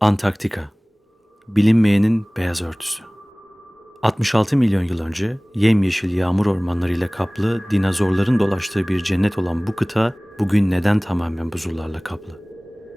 Antarktika Bilinmeyenin beyaz örtüsü 66 milyon yıl önce yemyeşil yağmur ormanlarıyla kaplı dinozorların dolaştığı bir cennet olan bu kıta bugün neden tamamen buzullarla kaplı?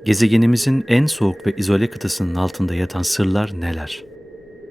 Gezegenimizin en soğuk ve izole kıtasının altında yatan sırlar neler?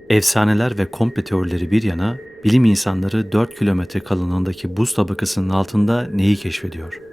Efsaneler ve komple teorileri bir yana bilim insanları 4 kilometre kalınlığındaki buz tabakasının altında neyi keşfediyor?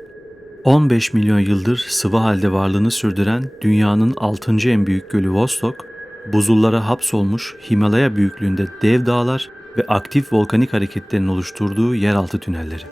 15 milyon yıldır sıvı halde varlığını sürdüren dünyanın 6. en büyük gölü Vostok, buzullara hapsolmuş Himalaya büyüklüğünde dev dağlar ve aktif volkanik hareketlerin oluşturduğu yeraltı tünelleri.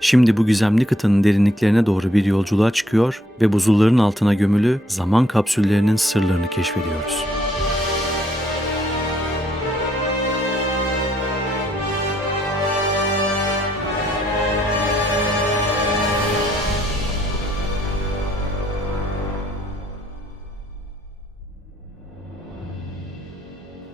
Şimdi bu gizemli kıtanın derinliklerine doğru bir yolculuğa çıkıyor ve buzulların altına gömülü zaman kapsüllerinin sırlarını keşfediyoruz.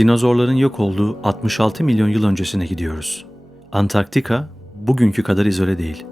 Dinozorların yok olduğu 66 milyon yıl öncesine gidiyoruz. Antarktika bugünkü kadar izole değil.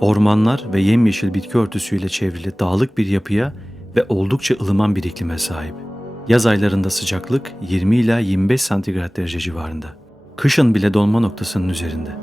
Ormanlar ve yemyeşil bitki örtüsüyle çevrili dağlık bir yapıya ve oldukça ılıman bir iklime sahip. Yaz aylarında sıcaklık 20 ila 25 santigrat derece civarında. Kışın bile donma noktasının üzerinde.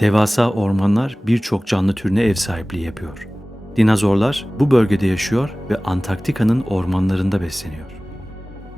Devasa ormanlar birçok canlı türüne ev sahipliği yapıyor. Dinozorlar bu bölgede yaşıyor ve Antarktika'nın ormanlarında besleniyor.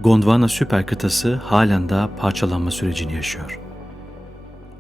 Gondwana süper kıtası halen daha parçalanma sürecini yaşıyor.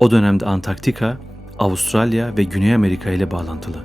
O dönemde Antarktika, Avustralya ve Güney Amerika ile bağlantılı.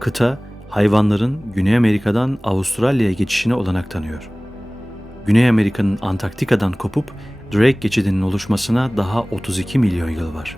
Kıta, hayvanların Güney Amerika'dan Avustralya'ya geçişine olanak tanıyor. Güney Amerika'nın Antarktika'dan kopup Drake geçidinin oluşmasına daha 32 milyon yıl var.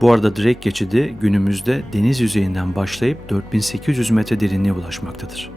Bu arada Drake geçidi günümüzde deniz yüzeyinden başlayıp 4800 metre derinliğe ulaşmaktadır.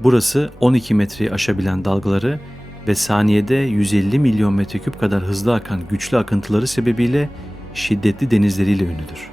Burası 12 metreyi aşabilen dalgaları ve saniyede 150 milyon metreküp kadar hızlı akan güçlü akıntıları sebebiyle şiddetli denizleriyle ünlüdür.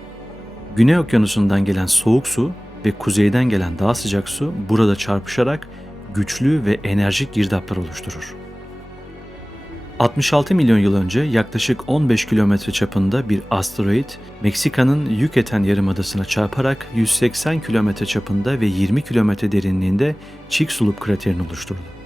Güney Okyanusu'ndan gelen soğuk su ve kuzeyden gelen daha sıcak su burada çarpışarak güçlü ve enerjik girdaplar oluşturur. 66 milyon yıl önce yaklaşık 15 kilometre çapında bir asteroid Meksika'nın Yucatan Yarımadası'na çarparak 180 kilometre çapında ve 20 kilometre derinliğinde Chicxulub kraterini oluşturdu.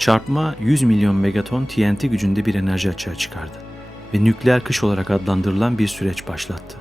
Çarpma 100 milyon megaton TNT gücünde bir enerji açığa çıkardı ve nükleer kış olarak adlandırılan bir süreç başlattı.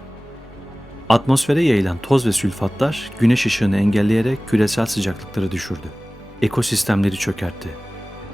Atmosfere yayılan toz ve sülfatlar güneş ışığını engelleyerek küresel sıcaklıkları düşürdü. Ekosistemleri çökertti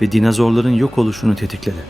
ve dinozorların yok oluşunu tetikledi.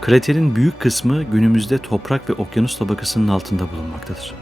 Kraterin büyük kısmı günümüzde toprak ve okyanus tabakasının altında bulunmaktadır.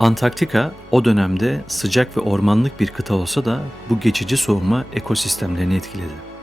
Antarktika o dönemde sıcak ve ormanlık bir kıta olsa da bu geçici soğuma ekosistemlerini etkiledi.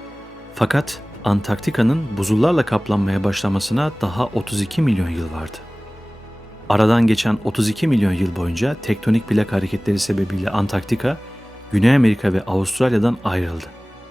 Fakat Antarktika'nın buzullarla kaplanmaya başlamasına daha 32 milyon yıl vardı. Aradan geçen 32 milyon yıl boyunca tektonik plak hareketleri sebebiyle Antarktika, Güney Amerika ve Avustralya'dan ayrıldı.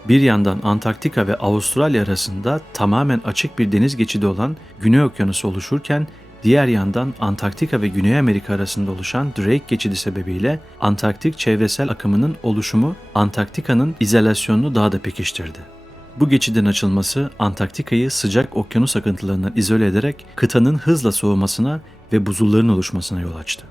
Bir yandan Antarktika ve Avustralya arasında tamamen açık bir deniz geçidi olan Güney Okyanusu oluşurken diğer yandan Antarktika ve Güney Amerika arasında oluşan Drake geçidi sebebiyle Antarktik çevresel akımının oluşumu Antarktika'nın izolasyonunu daha da pekiştirdi. Bu geçidin açılması Antarktika'yı sıcak okyanus akıntılarından izole ederek kıtanın hızla soğumasına ve buzulların oluşmasına yol açtı.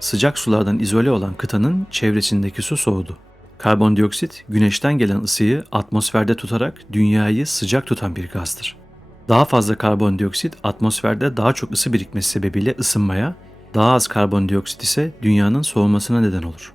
Sıcak sulardan izole olan kıtanın çevresindeki su soğudu. Karbondioksit, güneşten gelen ısıyı atmosferde tutarak dünyayı sıcak tutan bir gazdır. Daha fazla karbondioksit atmosferde daha çok ısı birikmesi sebebiyle ısınmaya, daha az karbondioksit ise dünyanın soğumasına neden olur.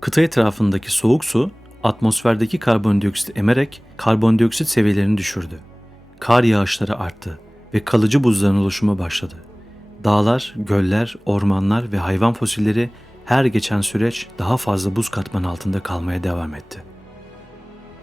Kıta etrafındaki soğuk su atmosferdeki karbondioksit emerek karbondioksit seviyelerini düşürdü. Kar yağışları arttı ve kalıcı buzların oluşumu başladı. Dağlar, göller, ormanlar ve hayvan fosilleri her geçen süreç daha fazla buz katman altında kalmaya devam etti.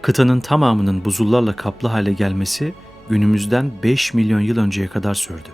Kıtanın tamamının buzullarla kaplı hale gelmesi günümüzden 5 milyon yıl önceye kadar sürdü.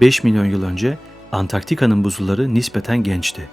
5 milyon yıl önce Antarktika'nın buzulları nispeten gençti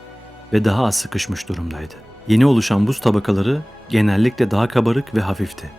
ve daha az sıkışmış durumdaydı. Yeni oluşan buz tabakaları genellikle daha kabarık ve hafifti.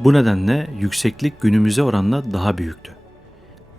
Bu nedenle yükseklik günümüze oranla daha büyüktü.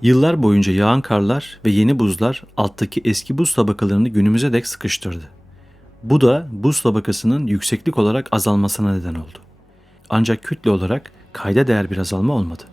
Yıllar boyunca yağan karlar ve yeni buzlar alttaki eski buz tabakalarını günümüze dek sıkıştırdı. Bu da buz tabakasının yükseklik olarak azalmasına neden oldu. Ancak kütle olarak kayda değer bir azalma olmadı.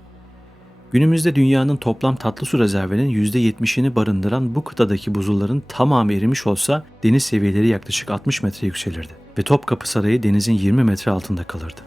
Günümüzde dünyanın toplam tatlı su rezervinin %70'ini barındıran bu kıtadaki buzulların tamamı erimiş olsa deniz seviyeleri yaklaşık 60 metre yükselirdi ve Topkapı Sarayı denizin 20 metre altında kalırdı.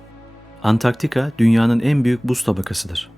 Antarktika dünyanın en büyük buz tabakasıdır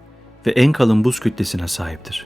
ve en kalın buz kütlesine sahiptir.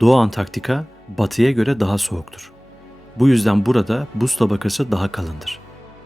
Doğu Antarktika batıya göre daha soğuktur. Bu yüzden burada buz tabakası daha kalındır.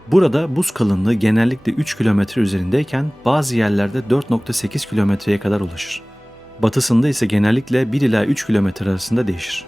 Burada buz kalınlığı genellikle 3 kilometre üzerindeyken bazı yerlerde 4.8 kilometreye kadar ulaşır. Batısında ise genellikle 1 ila 3 kilometre arasında değişir.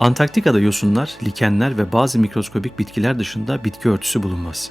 Antarktika'da yosunlar, likenler ve bazı mikroskobik bitkiler dışında bitki örtüsü bulunmaz.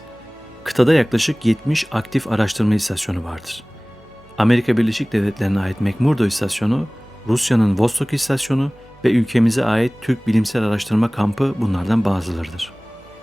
Kıtada yaklaşık 70 aktif araştırma istasyonu vardır. Amerika Birleşik Devletleri'ne ait McMurdo istasyonu, Rusya'nın Vostok istasyonu ve ülkemize ait Türk Bilimsel Araştırma Kampı bunlardan bazılarıdır.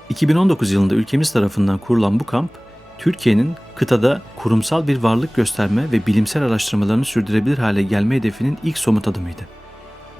2019 yılında ülkemiz tarafından kurulan bu kamp, Türkiye'nin kıtada kurumsal bir varlık gösterme ve bilimsel araştırmalarını sürdürebilir hale gelme hedefinin ilk somut adımıydı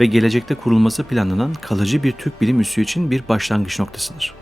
ve gelecekte kurulması planlanan kalıcı bir Türk bilim üssü için bir başlangıç noktasıdır.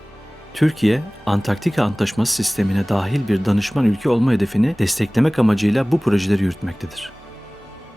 Türkiye, Antarktika Antlaşması sistemine dahil bir danışman ülke olma hedefini desteklemek amacıyla bu projeleri yürütmektedir.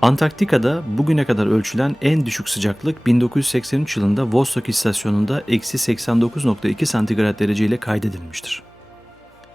Antarktika'da bugüne kadar ölçülen en düşük sıcaklık 1983 yılında Vostok istasyonunda eksi 89.2 santigrat derece ile kaydedilmiştir.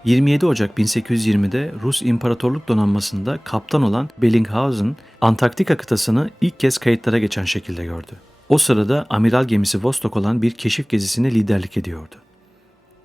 27 Ocak 1820'de Rus İmparatorluk Donanması'nda kaptan olan Bellinghausen, Antarktika kıtasını ilk kez kayıtlara geçen şekilde gördü. O sırada amiral gemisi Vostok olan bir keşif gezisine liderlik ediyordu.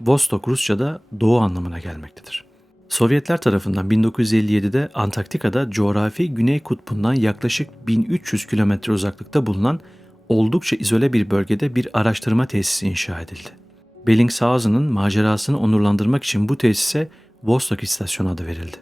Vostok Rusça'da doğu anlamına gelmektedir. Sovyetler tarafından 1957'de Antarktika'da coğrafi Güney Kutbu'ndan yaklaşık 1300 kilometre uzaklıkta bulunan oldukça izole bir bölgede bir araştırma tesisi inşa edildi. Bellingshausen'ın macerasını onurlandırmak için bu tesise Vostok İstasyonu adı verildi.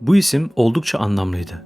Bu isim oldukça anlamlıydı.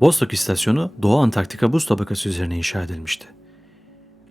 Vostok İstasyonu Doğu Antarktika buz tabakası üzerine inşa edilmişti.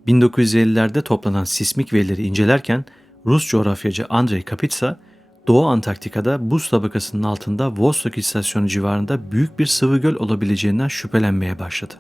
1950'lerde toplanan sismik verileri incelerken Rus coğrafyacı Andrei Kapitsa, Doğu Antarktika'da buz tabakasının altında Vostok istasyonu civarında büyük bir sıvı göl olabileceğinden şüphelenmeye başladı.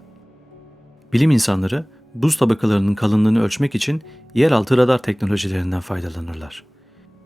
Bilim insanları buz tabakalarının kalınlığını ölçmek için yeraltı radar teknolojilerinden faydalanırlar.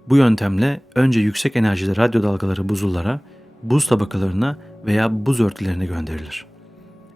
Bu yöntemle önce yüksek enerjili radyo dalgaları buzullara, buz tabakalarına veya buz örtülerine gönderilir.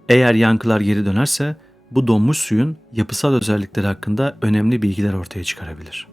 Eğer yankılar geri dönerse bu donmuş suyun yapısal özellikleri hakkında önemli bilgiler ortaya çıkarabilir.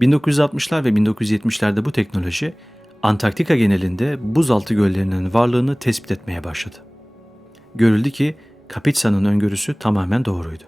1960'lar ve 1970'lerde bu teknoloji Antarktika genelinde buzaltı göllerinin varlığını tespit etmeye başladı. Görüldü ki Kapitsa'nın öngörüsü tamamen doğruydu.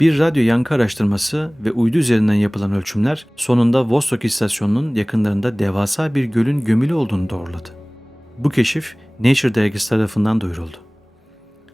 Bir radyo yankı araştırması ve uydu üzerinden yapılan ölçümler sonunda Vostok istasyonunun yakınlarında devasa bir gölün gömülü olduğunu doğruladı. Bu keşif Nature dergisi tarafından duyuruldu.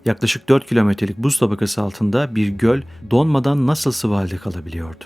Yaklaşık 4 kilometrelik buz tabakası altında bir göl donmadan nasıl sıvı halde kalabiliyordu?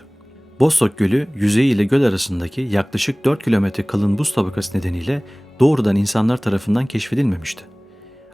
Vostok Gölü yüzeyi ile göl arasındaki yaklaşık 4 kilometre kalın buz tabakası nedeniyle doğrudan insanlar tarafından keşfedilmemişti.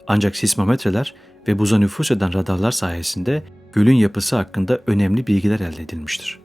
Ancak sismometreler ve buza nüfus eden radarlar sayesinde gölün yapısı hakkında önemli bilgiler elde edilmiştir.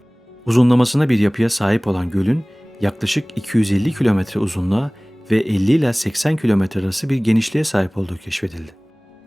Uzunlamasına bir yapıya sahip olan gölün yaklaşık 250 kilometre uzunluğa ve 50 ila 80 kilometre arası bir genişliğe sahip olduğu keşfedildi.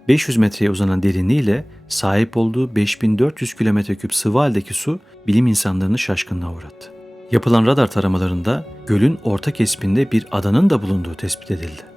500 metreye uzanan derinliğiyle sahip olduğu 5400 küp sıvı haldeki su bilim insanlarını şaşkınlığa uğrattı. Yapılan radar taramalarında gölün orta kesiminde bir adanın da bulunduğu tespit edildi.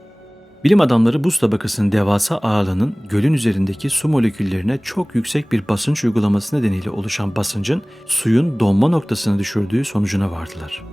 Bilim adamları buz tabakasının devasa ağırlığının gölün üzerindeki su moleküllerine çok yüksek bir basınç uygulaması nedeniyle oluşan basıncın suyun donma noktasını düşürdüğü sonucuna vardılar.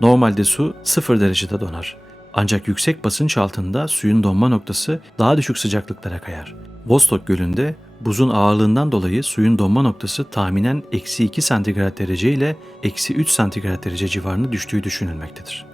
Normalde su sıfır derecede donar. Ancak yüksek basınç altında suyun donma noktası daha düşük sıcaklıklara kayar. Vostok Gölü'nde buzun ağırlığından dolayı suyun donma noktası tahminen eksi 2 santigrat derece ile eksi 3 santigrat derece civarında düştüğü düşünülmektedir.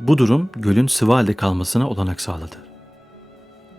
Bu durum gölün sıvı halde kalmasına olanak sağladı.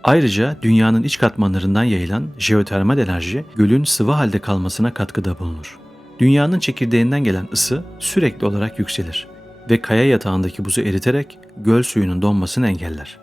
Ayrıca dünyanın iç katmanlarından yayılan jeotermal enerji gölün sıvı halde kalmasına katkıda bulunur. Dünyanın çekirdeğinden gelen ısı sürekli olarak yükselir ve kaya yatağındaki buzu eriterek göl suyunun donmasını engeller.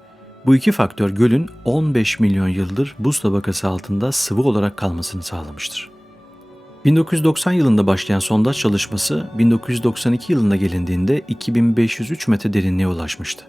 Bu iki faktör gölün 15 milyon yıldır buz tabakası altında sıvı olarak kalmasını sağlamıştır. 1990 yılında başlayan sondaj çalışması 1992 yılında gelindiğinde 2503 metre derinliğe ulaşmıştı.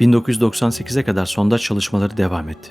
1998'e kadar sondaj çalışmaları devam etti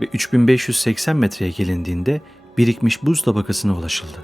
ve 3580 metreye gelindiğinde birikmiş buz tabakasına ulaşıldı.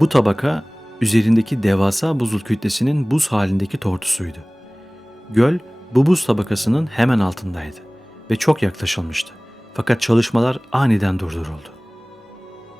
Bu tabaka üzerindeki devasa buzul kütlesinin buz halindeki tortusuydu. Göl bu buz tabakasının hemen altındaydı ve çok yaklaşılmıştı. Fakat çalışmalar aniden durduruldu.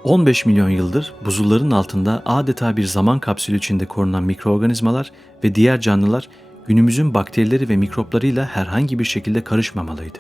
15 milyon yıldır buzulların altında adeta bir zaman kapsülü içinde korunan mikroorganizmalar ve diğer canlılar günümüzün bakterileri ve mikroplarıyla herhangi bir şekilde karışmamalıydı.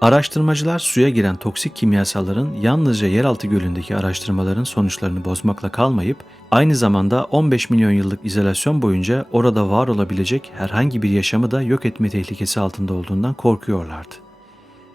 Araştırmacılar suya giren toksik kimyasalların yalnızca yeraltı gölündeki araştırmaların sonuçlarını bozmakla kalmayıp aynı zamanda 15 milyon yıllık izolasyon boyunca orada var olabilecek herhangi bir yaşamı da yok etme tehlikesi altında olduğundan korkuyorlardı.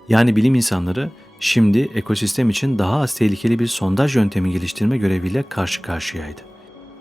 Yani bilim insanları şimdi ekosistem için daha az tehlikeli bir sondaj yöntemi geliştirme göreviyle karşı karşıyaydı.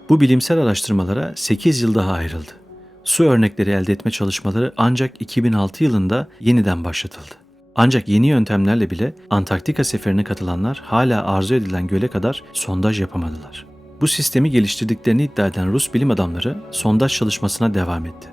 Bu bilimsel araştırmalara 8 yıl daha ayrıldı. Su örnekleri elde etme çalışmaları ancak 2006 yılında yeniden başlatıldı. Ancak yeni yöntemlerle bile Antarktika seferine katılanlar hala arzu edilen göle kadar sondaj yapamadılar. Bu sistemi geliştirdiklerini iddia eden Rus bilim adamları sondaj çalışmasına devam etti.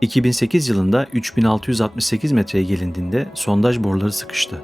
2008 yılında 3668 metreye gelindiğinde sondaj boruları sıkıştı.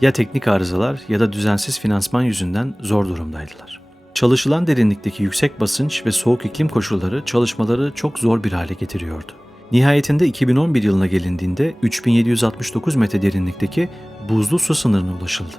Ya teknik arızalar ya da düzensiz finansman yüzünden zor durumdaydılar. Çalışılan derinlikteki yüksek basınç ve soğuk iklim koşulları çalışmaları çok zor bir hale getiriyordu. Nihayetinde 2011 yılına gelindiğinde 3769 metre derinlikteki buzlu su sınırına ulaşıldı.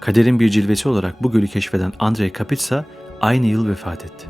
Kaderin bir cilvesi olarak bu gölü keşfeden Andrei Kapitsa aynı yıl vefat etti.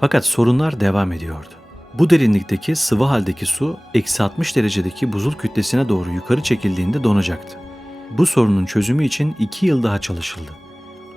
Fakat sorunlar devam ediyordu. Bu derinlikteki sıvı haldeki su eksi 60 derecedeki buzul kütlesine doğru yukarı çekildiğinde donacaktı. Bu sorunun çözümü için 2 yıl daha çalışıldı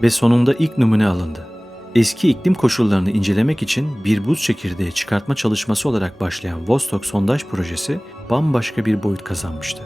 ve sonunda ilk numune alındı. Eski iklim koşullarını incelemek için bir buz çekirdeği çıkartma çalışması olarak başlayan Vostok sondaj projesi bambaşka bir boyut kazanmıştı.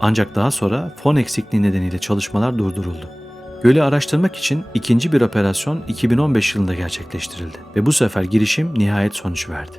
Ancak daha sonra fon eksikliği nedeniyle çalışmalar durduruldu. Gölü araştırmak için ikinci bir operasyon 2015 yılında gerçekleştirildi ve bu sefer girişim nihayet sonuç verdi.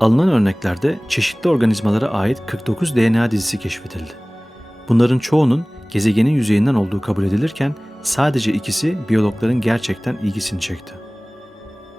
Alınan örneklerde çeşitli organizmalara ait 49 DNA dizisi keşfedildi. Bunların çoğunun gezegenin yüzeyinden olduğu kabul edilirken sadece ikisi biyologların gerçekten ilgisini çekti.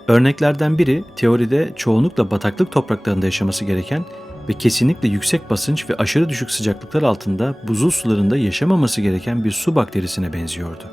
Örneklerden biri teoride çoğunlukla bataklık topraklarında yaşaması gereken ve kesinlikle yüksek basınç ve aşırı düşük sıcaklıklar altında buzul sularında yaşamaması gereken bir su bakterisine benziyordu.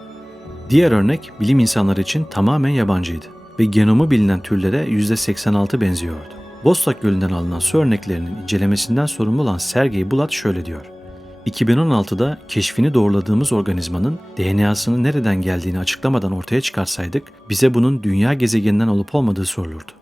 Diğer örnek bilim insanları için tamamen yabancıydı ve genomu bilinen türlere %86 benziyordu. Vostok Gölü'nden alınan su örneklerinin incelemesinden sorumlu olan Sergey Bulat şöyle diyor. 2016'da keşfini doğruladığımız organizmanın DNA'sının nereden geldiğini açıklamadan ortaya çıkarsaydık bize bunun dünya gezegeninden olup olmadığı sorulurdu.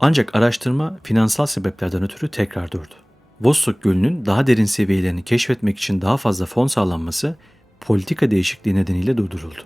Ancak araştırma finansal sebeplerden ötürü tekrar durdu. Vostok Gölü'nün daha derin seviyelerini keşfetmek için daha fazla fon sağlanması politika değişikliği nedeniyle durduruldu.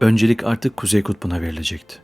Öncelik artık Kuzey Kutbu'na verilecekti.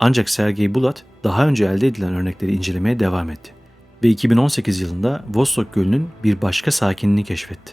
Ancak Sergey Bulat daha önce elde edilen örnekleri incelemeye devam etti ve 2018 yılında Vostok Gölü'nün bir başka sakinini keşfetti.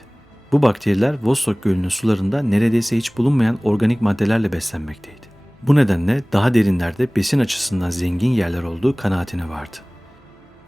Bu bakteriler Vostok Gölü'nün sularında neredeyse hiç bulunmayan organik maddelerle beslenmekteydi. Bu nedenle daha derinlerde besin açısından zengin yerler olduğu kanaatine vardı.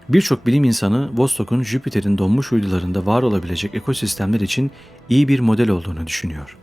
Birçok bilim insanı Vostok'un Jüpiter'in donmuş uydularında var olabilecek ekosistemler için iyi bir model olduğunu düşünüyor.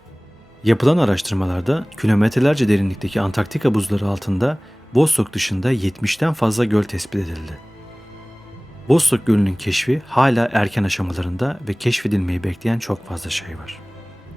Yapılan araştırmalarda kilometrelerce derinlikteki Antarktika buzları altında Vostok dışında 70'ten fazla göl tespit edildi. Vostok Gölü'nün keşfi hala erken aşamalarında ve keşfedilmeyi bekleyen çok fazla şey var.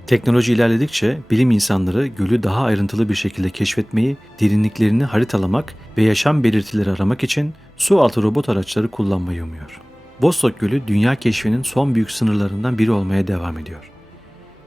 Teknoloji ilerledikçe bilim insanları gölü daha ayrıntılı bir şekilde keşfetmeyi, derinliklerini haritalamak ve yaşam belirtileri aramak için su altı robot araçları kullanmayı umuyor. Vostok Gölü dünya keşfinin son büyük sınırlarından biri olmaya devam ediyor.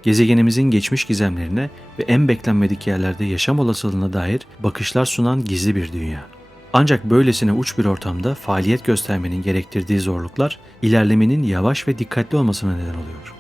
Gezegenimizin geçmiş gizemlerine ve en beklenmedik yerlerde yaşam olasılığına dair bakışlar sunan gizli bir dünya. Ancak böylesine uç bir ortamda faaliyet göstermenin gerektirdiği zorluklar ilerlemenin yavaş ve dikkatli olmasına neden oluyor.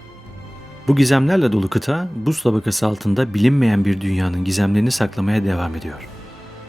Bu gizemlerle dolu kıta buz tabakası altında bilinmeyen bir dünyanın gizemlerini saklamaya devam ediyor.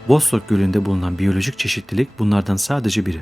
Vostok Gölü'nde bulunan biyolojik çeşitlilik bunlardan sadece biri.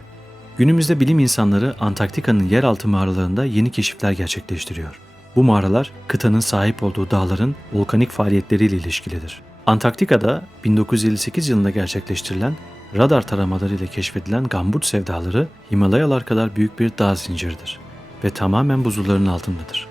Günümüzde bilim insanları Antarktika'nın yeraltı mağaralarında yeni keşifler gerçekleştiriyor. Bu mağaralar kıtanın sahip olduğu dağların volkanik faaliyetleriyle ilişkilidir. Antarktika'da 1958 yılında gerçekleştirilen radar taramalarıyla keşfedilen Gambut sevdaları Himalayalar kadar büyük bir dağ zinciridir ve tamamen buzulların altındadır.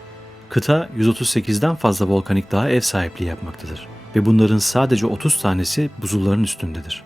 Kıta 138'den fazla volkanik dağa ev sahipliği yapmaktadır ve bunların sadece 30 tanesi buzulların üstündedir.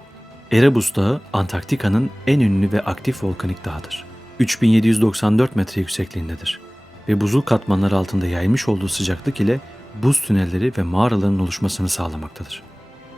Erebus Dağı Antarktika'nın en ünlü ve aktif volkanik dağıdır. 3794 metre yüksekliğindedir ve buzul katmanları altında yaymış olduğu sıcaklık ile buz tünelleri ve mağaraların oluşmasını sağlamaktadır.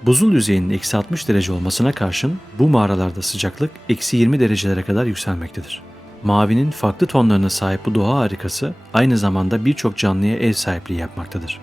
Buzul yüzeyinin eksi 60 derece olmasına karşın bu mağaralarda sıcaklık eksi 20 derecelere kadar yükselmektedir. Mavinin farklı tonlarına sahip bu doğa harikası aynı zamanda birçok canlıya ev sahipliği yapmaktadır.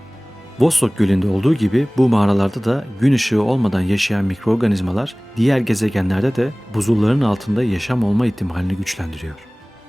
Vostok Gölü'nde olduğu gibi bu mağaralarda da gün ışığı olmadan yaşayan mikroorganizmalar diğer gezegenlerde de buzulların altında yaşam olma ihtimalini güçlendiriyor.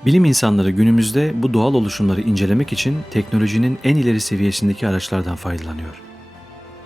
Bilim insanları günümüzde bu doğal oluşumları incelemek için teknolojinin en ileri seviyesindeki araçlardan faydalanıyor.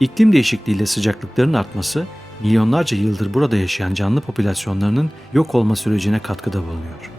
İklim değişikliğiyle sıcaklıkların artması, milyonlarca yıldır burada yaşayan canlı popülasyonlarının yok olma sürecine katkıda bulunuyor.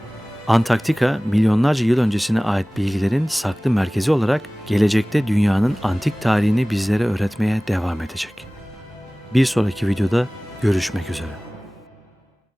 Antarktika, milyonlarca yıl öncesine ait bilgilerin saklı merkezi olarak gelecekte dünyanın antik tarihini bizlere öğretmeye devam edecek. Bir sonraki videoda görüşmek üzere.